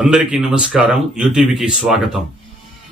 అందరికీ నమస్కారం. యూటీవీకి స్వాగతం.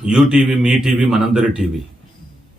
యూటీవీ మీ టీవీ మనందరి TV.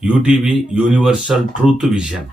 UTV universal truth vision.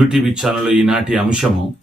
UTV channel ఈనాటి అంశము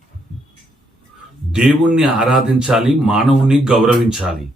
దేవుణ్ణి ఆరాధించాలి మానవుని గౌరవించాలి.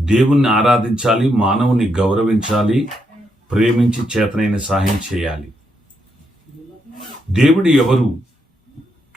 దేవుణ్ణి ఆరాధించాలి మానవుని గౌరవించాలి ప్రేమించి చేతనైన సహాయం చేయాలి. దేవుడు ఎవరు?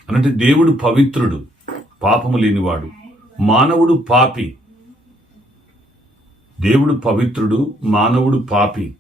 అనంటే దేవుడు పవిత్రుడు పాపము లేనివాడు. మానవుడు పాపి. దేవుడు పవిత్రుడు మానవుడు పాపి.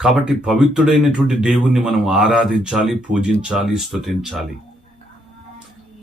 కాబట్టి పవిత్రుడైనటువంటి దేవుణ్ణి మనం ఆరాధించాలి పూజించాలి స్తుతించాలి.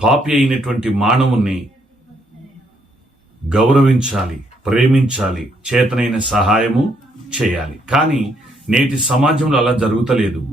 పాపి అయినటువంటి మానవుణ్ణి గౌరవించాలి ప్రేమించాలి చేతనైన సహాయము చేయాలి. కానీ నేటి సమాజంలో అలా జరుగుతలేదు.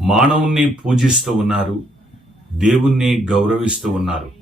మానవుణ్ణి పూజిస్తూ ఉన్నారు దేవుణ్ణి గౌరవిస్తూ ఉన్నారు.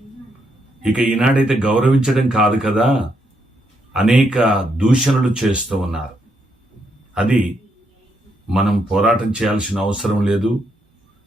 ఇక ఈనాడైతే గౌరవించడం కాదు కదా? అనేక దూషణలు చేస్తూ ఉన్నారు. అది మనం పోరాటం చేయాల్సిన అవసరం లేదు.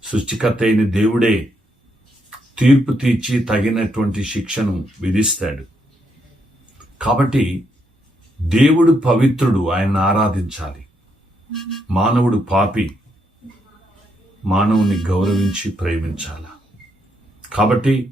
సృష్టికర్త అయిన దేవుడే తీర్పు తీర్చి తగినటువంటి శిక్షను విధిస్తాడు. కాబట్టి దేవుడు పవిత్రుడు ఆయన ఆరాధించాలి. మానవుడు పాపి మానవుని గౌరవించి ప్రేమించాల? కాబట్టి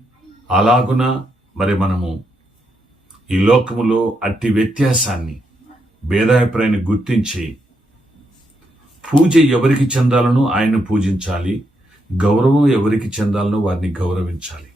అలాగున మరి మనము ఈ లోకములో అట్టి వ్యత్యాసాన్ని భేదాభిప్రాయాన్ని గుర్తించి పూజ ఎవరికి చెందాలనో ఆయన పూజించాలి గౌరవం ఎవరికి చెందాలనో వారిని గౌరవించాలి.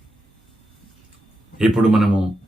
ఇప్పుడు మనము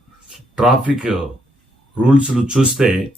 ట్రాఫిక్ రూల్స్లు చూస్తే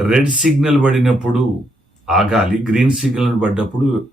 రెడ్ సిగ్నల్ పడినప్పుడు ఆగాలి గ్రీన్ సిగ్నల్ పడ్డప్పుడు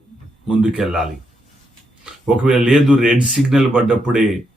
ముందుకెళ్ళాలి. ఒకవేళ లేదు రెడ్ సిగ్నల్ పడ్డప్పుడే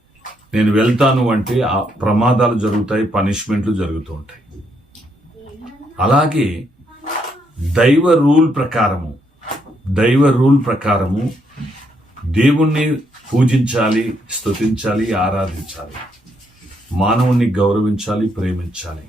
నేను వెళ్తాను అంటే ఆ ప్రమాదాలు జరుగుతాయి పనిష్మెంట్లు జరుగుతూ ఉంటాయి. అలాగే దైవ రూల్ ప్రకారము దైవ రూల్ ప్రకారము దేవుణ్ణి పూజించాలి స్తుతించాలి ఆరాధించాలి మానవుణ్ణి గౌరవించాలి ప్రేమించాలి.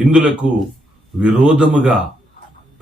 ఇందులకు విరోధముగా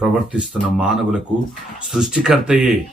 ప్రవర్తిస్తున్న మానవులకు సృష్టికర్తయే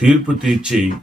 తీర్పు తీర్చి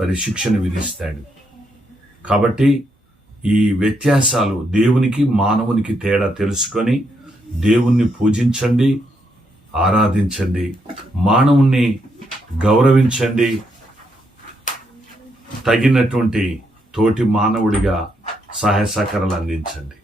మరి శిక్షను విధిస్తాడు. కాబట్టి ఈ వ్యత్యాసాలు దేవునికి మానవునికి తేడా తెలుసుకొని దేవుణ్ణి పూజించండి ఆరాధించండి మానవుణ్ణి గౌరవించండి. తగినటువంటి తోటి మానవుడిగా సహాయ సహకారాలు అందించండి.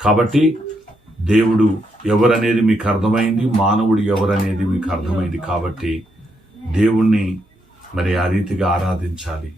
కాబట్టి దేవుడు ఎవరనేది మీకు అర్థమైంది మానవుడు ఎవరనేది మీకు అర్థమైంది కాబట్టి దేవుణ్ణి మరి ఆ రీతిగా ఆరాధించాలి.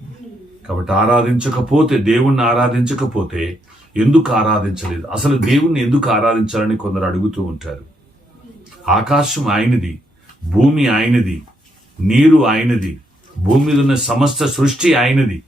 కాబట్టి ఆరాధించకపోతే దేవుణ్ణి ఆరాధించకపోతే ఎందుకు ఆరాధించలేదు? అసలు దేవుణ్ణి ఎందుకు ఆరాధించాలని కొందరు అడుగుతూ ఉంటారు. ఆకాశం ఆయనది భూమి ఆయనది నీరు ఆయనది భూమి మీద ఉన్న సమస్త సృష్టి ఆయనది.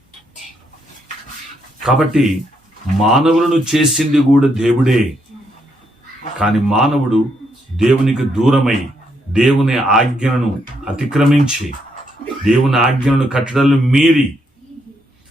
కాబట్టి మానవులను చేసింది కూడా దేవుడే. కానీ మానవుడు దేవునికి దూరమై దేవుని ఆజ్ఞలను అతిక్రమించి దేవుని ఆజ్ఞలను కట్టడలు మీరి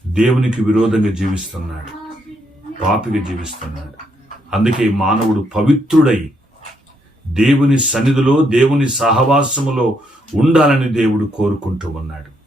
దేవునికి విరోధంగా జీవిస్తున్నాడు. పాపిగా జీవిస్తున్నాడు. అందుకే మానవుడు పవిత్రుడై దేవుని సన్నిధిలో దేవుని సహవాసములో ఉండాలని దేవుడు కోరుకుంటూ ఉన్నాడు.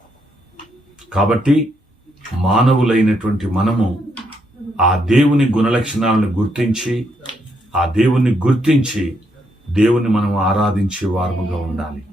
కాబట్టి మానవులైనటువంటి మనము ఆ దేవుని గుణలక్షణాలను గుర్తించి ఆ దేవుని గుర్తించి దేవుని మనం ఆరాధించే వారముగా ఉండాలి.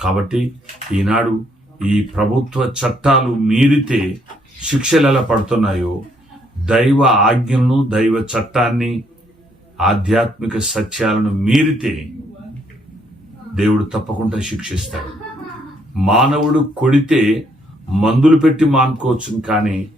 కాబట్టి ఈనాడు ఈ ప్రభుత్వ చట్టాలు మీరితే శిక్షలు ఎలా పడుతున్నాయో దైవ ఆజ్ఞలను దైవ చట్టాన్ని ఆధ్యాత్మిక సత్యాలను మీరితే దేవుడు తప్పకుండా శిక్షిస్తాడు. మానవుడు కొడితే మందులు పెట్టి మానుకోవచ్చు కానీ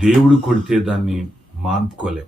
దేవుడు కొడితే దాన్ని మానుకోలేం.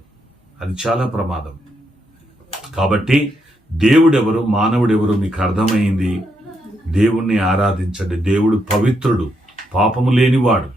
అది చాలా ప్రమాదం. కాబట్టి దేవుడెవరు మానవుడెవరు మీకు అర్థమైంది? దేవుణ్ణి ఆరాధించండి. దేవుడు పవిత్రుడు పాపము లేనివాడు.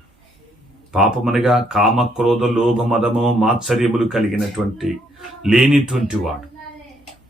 పాపమనగా కామ క్రోధ లోభ మదము మాత్సర్యములు కలిగినటువంటి లేనిటువంటి వాడు.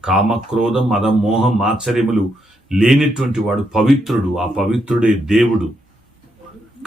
కామ క్రోధ మద మోహం మాత్సర్యములు లేనిటువంటి వాడు పవిత్రుడు. ఆ పవిత్రుడే దేవుడు.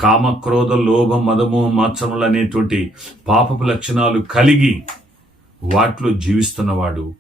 కామ క్రోధ లోభ మదము మాత్సములు అనేటువంటి పాపపు లక్షణాలు కలిగి వాటిలో జీవిస్తున్నవాడు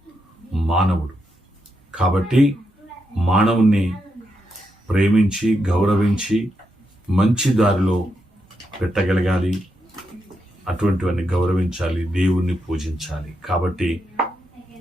మానవుడు. కాబట్టి మానవుణ్ణి ప్రేమించి గౌరవించి మంచి దారిలో పెట్టగలగాలి. అటువంటివన్నీ గౌరవించాలి దేవుణ్ణి పూజించాలి. కాబట్టి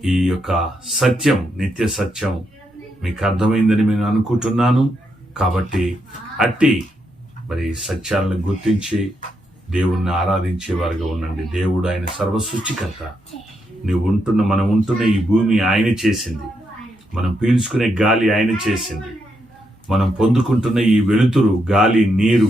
ఈ యొక్క సత్యం నిత్య సత్యం మీకు అర్థమైందని నేను అనుకుంటున్నాను. కాబట్టి అట్టి మరి సత్యాలను గుర్తించి దేవుణ్ణి ఆరాధించే వారిగా ఉండండి. దేవుడు ఆయన సర్వసృష్టికర్త. నువ్వు ఉంటున్న మనం ఉంటున్న ఈ భూమి ఆయన చేసింది. మనం పీల్చుకునే గాలి ఆయన చేసింది. మనం పొందుకుంటున్న ఈ వెలుతురు గాలి నీరు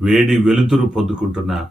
వేడి వెలుతురు పొందుకుంటున్న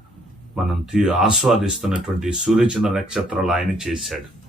మనం తీ- ఆస్వాదిస్తున్నటువంటి సూర్యచంద్ర నక్షత్రాలు ఆయన చేశాడు.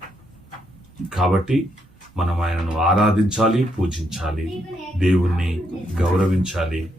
కాబట్టి మనం ఆయనను ఆరాధించాలి పూజించాలి దేవుణ్ణి గౌరవించాలి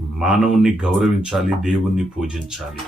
మానవుణ్ణి గౌరవించాలి దేవుణ్ణి పూజించాలి.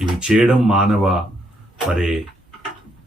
ఇవి చేయడం మానవ మరే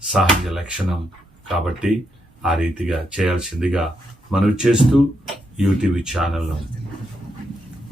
సహజ లక్షణం. కాబట్టి ఆ రీతిగా చేయాల్సిందిగా మనవి చేస్తూ యూటీవీ ఛానల్ను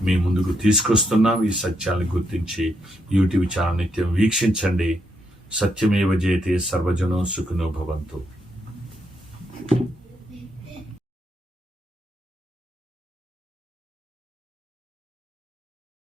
మీ ముందుకు తీసుకొస్తున్నాం. ఈ సత్యాన్ని గుర్తించి యూటీవీ ఛానల్ నిత్యం వీక్షించండి. సత్యమేవ జయతే సర్వజనో సుఖినో భవంతు.